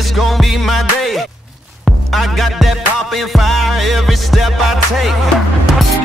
it's gonna be my day. I got that poppin' fire every step I take.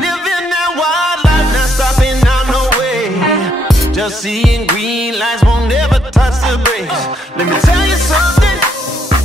Living that wild life, not stopping out no way. Just seeing green lights won't ever touch the brakes. Let me tell you something.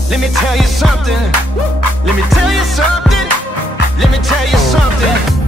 Let me tell you something. Let me tell you something. Let me tell you something.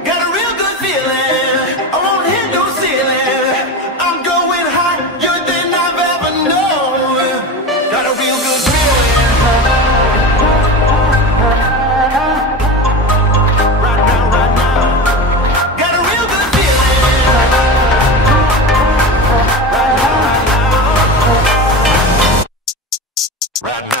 Right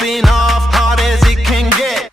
jumping off hard as it can get.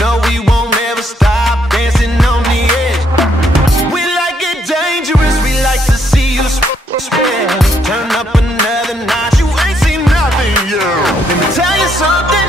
No, we won't ever stop dancing on the edge. We like it dangerous, we like to see you sp- spread. Turn up another notch, you ain't seen nothing yet. Let me tell you something.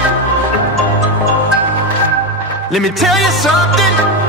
Let me tell you something.